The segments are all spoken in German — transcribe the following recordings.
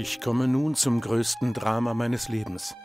Ich komme nun zum größten Drama meines Lebens.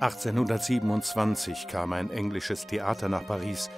1827 kam ein englisches Theater nach Paris,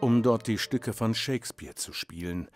um dort die Stücke von Shakespeare zu spielen.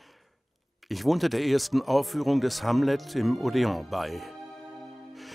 Ich wohnte der ersten Aufführung des Hamlet im Odeon bei.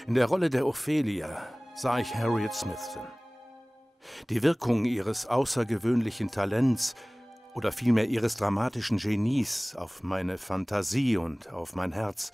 In der Rolle der Ophelia sah ich Harriet Smithson. Die Wirkung ihres außergewöhnlichen Talents oder vielmehr ihres dramatischen Genies auf meine Fantasie und auf mein Herz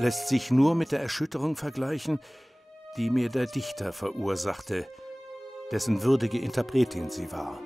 lässt sich nur mit der Erschütterung vergleichen, die mir der Dichter verursachte, dessen würdige Interpretin sie war.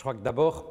Crois que d'abord,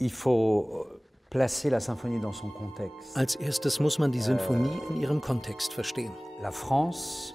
il faut euh, placer la symphonie dans son contexte. Als erstes muss man die Sinfonie in ihrem Kontext verstehen. La France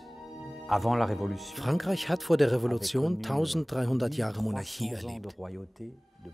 avant la Révolution. Frankreich hat vor der Revolution 1300 Jahre Monarchie erlebt.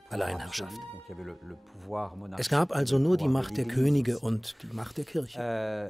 Alleinherrschaft. Es gab also nur die Macht der Könige und die Macht der Kirche. Euh,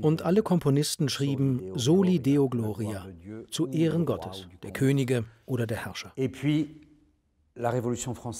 und alle Komponisten schrieben Soli Deo Gloria, zu Ehren Gottes, der Könige oder der Herrscher.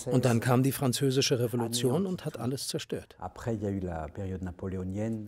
Und dann kam die französische Revolution und hat alles zerstört.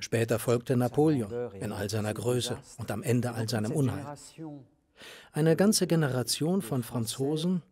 Später folgte Napoleon in all seiner Größe und am Ende all seinem Unheil. Eine ganze Generation von Franzosen,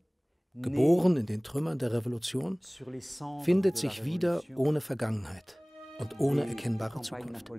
geboren in den Trümmern der Revolution, findet sich wieder ohne Vergangenheit und ohne erkennbare Zukunft.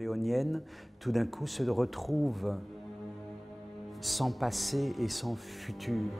Sans passé et sans futur.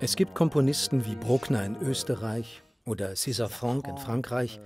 Es gibt Komponisten wie Bruckner in Österreich oder César Franck in Frankreich,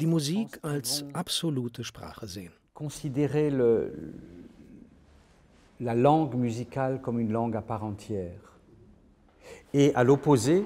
die Musik als absolute Sprache sehen. La langue musicale comme une langue à part entière. Et à l'opposé,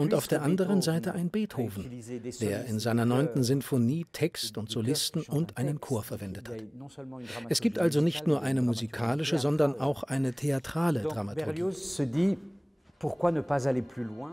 und auf der anderen Seite ein Beethoven, der in seiner neunten Sinfonie Text und Solisten und einen Chor verwendet hat. Es gibt also nicht nur eine musikalische, sondern auch eine theatrale Dramaturgie.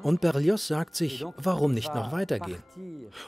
Und Berlioz sagt sich, warum nicht noch weitergehen?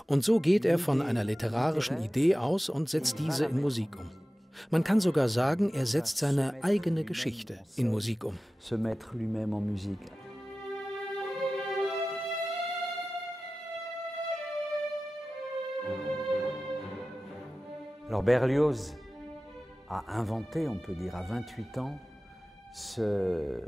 Und so geht er von einer literarischen Idee aus und setzt diese in Musik um. Man kann sogar sagen, er setzt seine eigene Geschichte in Musik um. Alors Berlioz a inventé, on peut dire à 28 ans, ce,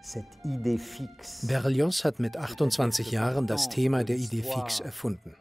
cette idée fixe. Berlioz hat mit 28 Jahren das Thema der Idee fixe erfunden.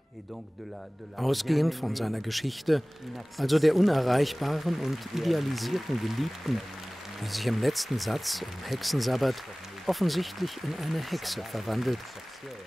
Ausgehend von seiner Geschichte, also der unerreichbaren und idealisierten Geliebten, die sich im letzten Satz im Hexensabbat offensichtlich in eine Hexe verwandelt,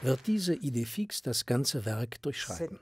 wird diese Idee fixe das ganze Werk durchschreiten.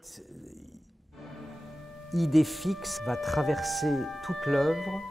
Idée fixe va traverser toute l'œuvre.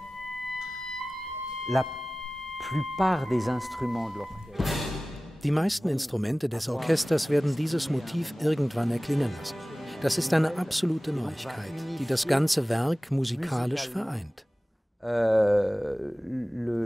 La plupart des instruments de l'orchestre. Die meisten Instrumente des Orchesters werden dieses Motiv irgendwann erklingen lassen. Das ist eine absolute Neuigkeit, die das ganze Werk musikalisch vereint. Euh,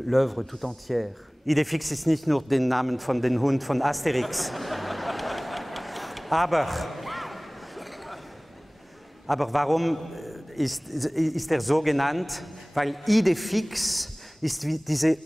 L'œuvre tout entière. Idee fixe ist nicht nur der Name von den Hund von Asterix. Aber aber warum äh, ist, ist er so genannt? Weil Idee fix ist wie diese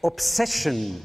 Obsession.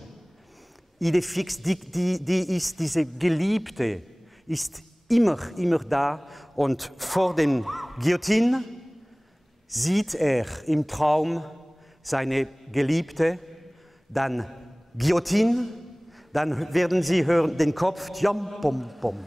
Idee fix, die, die, die ist diese Geliebte, ist immer, immer da. Und vor dem Guillotine sieht er im Traum seine Geliebte, dann Guillotine, dann werden sie hören den Kopf, jam, pom, pom,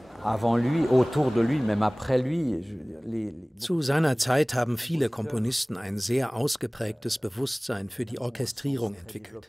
Zu seiner Zeit haben viele Komponisten ein sehr ausgeprägtes Bewusstsein für die Orchestrierung entwickelt.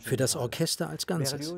Für das Orchester als Ganzes.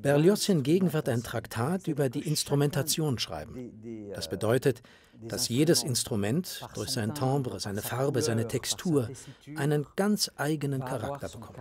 Berlioz hingegen wird ein Traktat über die Instrumentation schreiben. Das bedeutet, dass jedes Instrument durch sein Timbre, seine Farbe, seine Textur einen ganz eigenen Charakter bekommt.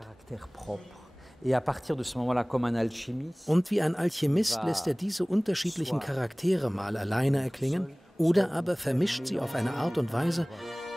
Und wie ein Alchemist lässt er diese unterschiedlichen Charaktere mal alleine erklingen oder aber vermischt sie auf eine Art und Weise,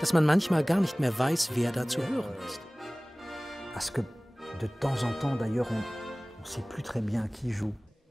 dass man manchmal gar nicht mehr weiß, wer da zu hören ist.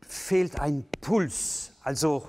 Fehlt ein Puls, also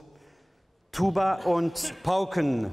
Tuba und Pauken.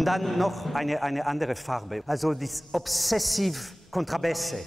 Und dann noch eine, eine andere Farbe, also das Obsessiv Kontrabässe.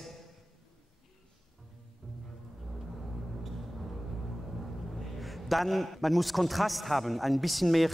Dann, man muss Kontrast haben, ein bisschen mehr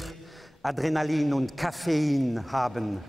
Adrenalin und Koffein haben.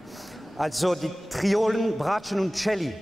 Also die Triolen, Bratschen und Celli.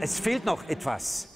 Es fehlt noch etwas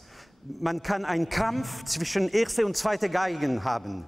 man kann einen Kampf zwischen erste und zweite Geigen haben.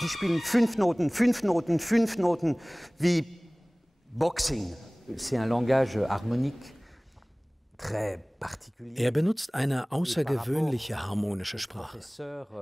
Die spielen fünf Noten, fünf Noten, fünf Noten wie Boxing. C'est un langage harmonique er benutzt eine außergewöhnliche harmonische Sprache.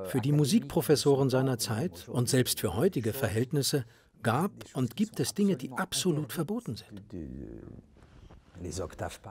Für die Musikprofessoren seiner Zeit und selbst für heutige Verhältnisse gab und gibt es Dinge, die absolut verboten sind.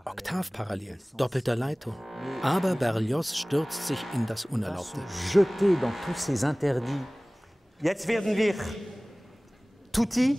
Oktavparallelen, doppelter Leitung. Aber Berlioz stürzt sich in das Unerlaubte. Jetzt werden wir Tutti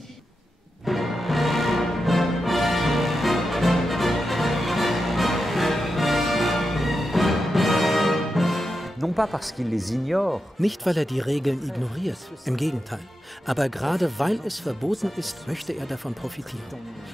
Nicht, weil er die Regeln ignoriert, im Gegenteil. Aber gerade weil es verboten ist, möchte er davon profitieren.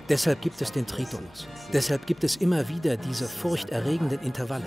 Deshalb gibt es den Tritonus. Deshalb gibt es immer wieder diese furchterregenden Intervalle.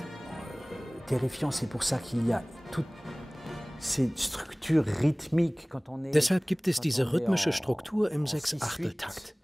Deshalb gibt es diese rhythmische Struktur im Sechsachteltakt.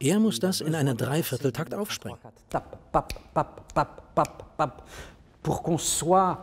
Er muss das in einen Dreivierteltakt aufspringen. Pour qu'on soit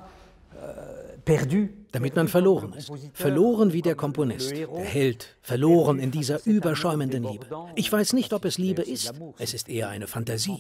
perdu. Damit man verloren ist. Verloren wie der Komponist, der Held, verloren in dieser überschäumenden Liebe. Ich weiß nicht, ob es Liebe ist. Es ist eher eine Fantasie.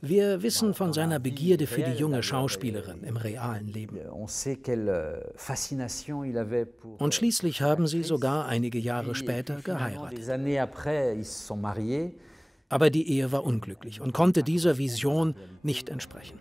Wir wissen von seiner Begierde für die junge Schauspielerin im realen Leben. Und schließlich haben sie sogar einige Jahre später geheiratet. Aber die Ehe war unglücklich und konnte dieser Vision nicht entsprechen.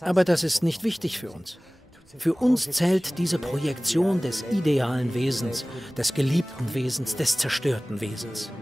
Aber das ist nicht wichtig für uns. Für uns zählt diese Projektion des idealen Wesens, des geliebten Wesens, des zerstörten Wesens.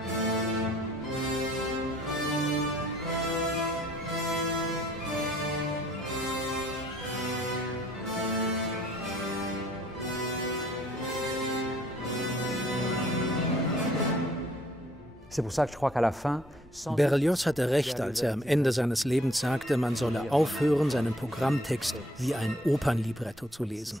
Berlioz hatte recht, als er am Ende seines Lebens sagte, man solle aufhören, seinen Programmtext wie ein Opernlibretto zu lesen.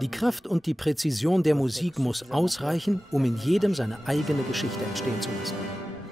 Die Kraft und die Präzision der Musik muss ausreichen, um in jedem seine eigene Geschichte entstehen zu lassen.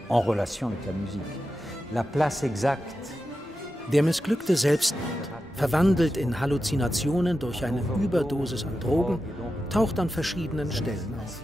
En relation avec la musique. La place exacte der missglückte Selbstmord, verwandelt in Halluzinationen durch eine Überdosis an Drogen, taucht an verschiedenen Stellen auf.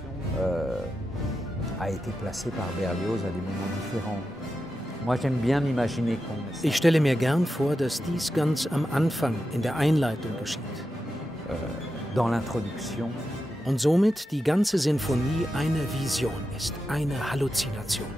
Ich stelle mir gern vor, dass dies ganz am Anfang in der Einleitung geschieht. Und somit die ganze Sinfonie eine Vision ist, eine Halluzination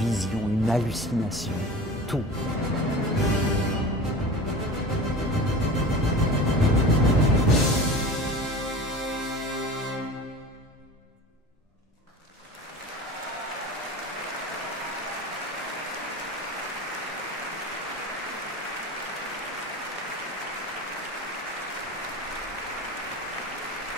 vision, une hallucination, tout.